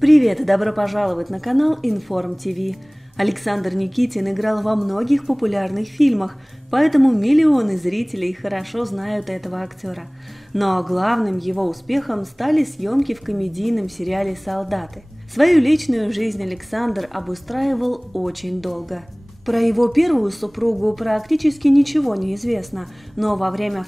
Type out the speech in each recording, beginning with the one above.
Привет и добро пожаловать на канал Информ ТВ. Александр Никитин играл во многих популярных фильмах, поэтому миллионы зрителей хорошо знают этого актера. Но главным его успехом стали съемки в комедийном сериале «Солдаты». Свою личную жизнь Александр обустраивал очень долго. Про его первую супругу практически ничего не известно, но во время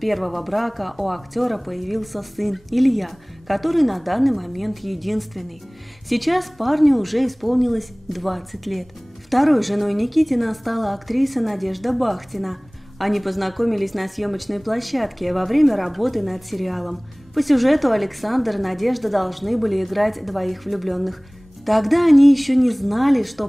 первого брака у актера появился сын Илья, который на данный момент единственный. Сейчас парню уже исполнилось 20 лет. Второй женой Никитина стала актриса Надежда Бахтина. Они познакомились на съемочной площадке во время работы над сериалом. По сюжету Александр и Надежда должны были играть двоих влюбленных – Тогда они еще не знали, что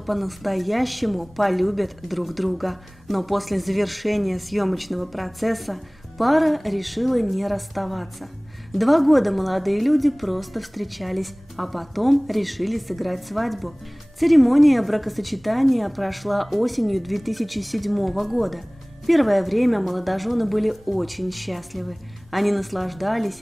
по-настоящему полюбят друг друга, но после завершения съемочного процесса пара решила не расставаться. Два года молодые люди просто встречались, а потом решили сыграть свадьбу. Церемония бракосочетания прошла осенью 2007 года. Первое время молодожены были очень счастливы. Они наслаждались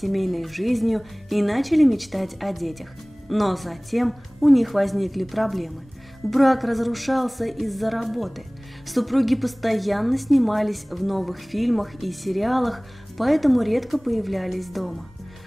семейной жизнью и начали мечтать о детях – но затем у них возникли проблемы. Брак разрушался из-за работы. Супруги постоянно снимались в новых фильмах и сериалах, поэтому редко появлялись дома.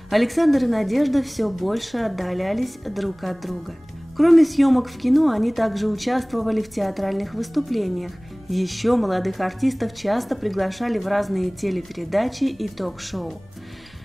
Александр и Надежда все больше отдалялись друг от друга. Кроме съемок в кино, они также участвовали в театральных выступлениях. Еще молодых артистов часто приглашали в разные телепередачи и ток-шоу.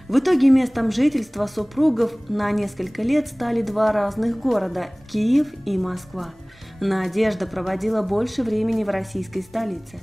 В итоге местом жительства супругов на несколько лет стали два разных города – Киев и Москва. Надежда проводила больше времени в российской столице,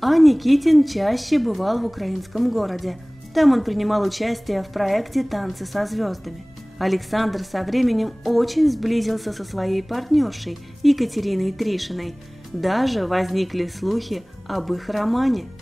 а Никитин чаще бывал в украинском городе. Там он принимал участие в проекте «Танцы со звездами». Александр со временем очень сблизился со своей партнершей Екатериной Тришиной. Даже возникли слухи об их романе –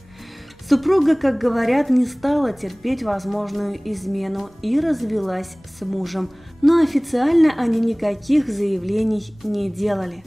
Супруга, как говорят, не стала терпеть возможную измену и развелась с мужем, но официально они никаких заявлений не делали.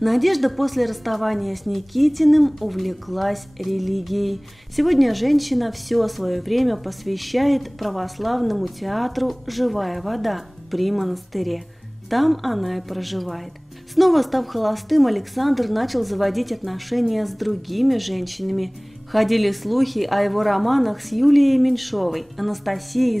Надежда после расставания с Никитиным увлеклась религией. Сегодня женщина все свое время посвящает православному театру «Живая вода» при монастыре. Там она и проживает. Снова став холостым, Александр начал заводить отношения с другими женщинами – Ходили слухи о его романах с Юлией Меньшовой, Анастасией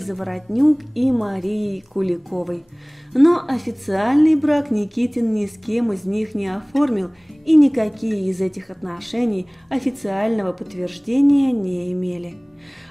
Заворотнюк и Марией Куликовой. Но официальный брак Никитин ни с кем из них не оформил, и никакие из этих отношений официального подтверждения не имели.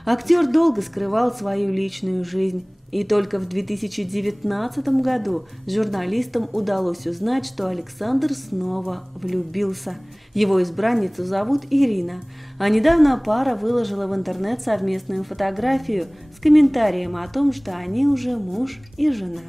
Актер долго скрывал свою личную жизнь, и только в 2019 году журналистам удалось узнать, что Александр снова влюбился. Его избранницу зовут Ирина, а недавно пара выложила в интернет совместную фотографию с комментарием о том, что они уже муж и жена.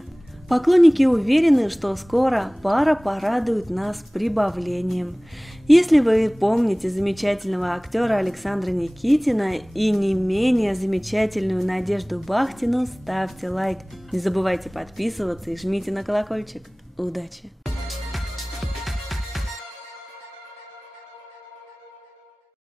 Поклонники уверены, что скоро пара порадует нас прибавлением. Если вы помните замечательного актера Александра Никитина и не менее замечательную Надежду Бахтину, ставьте лайк. Не забывайте подписываться и жмите на колокольчик. Удачи!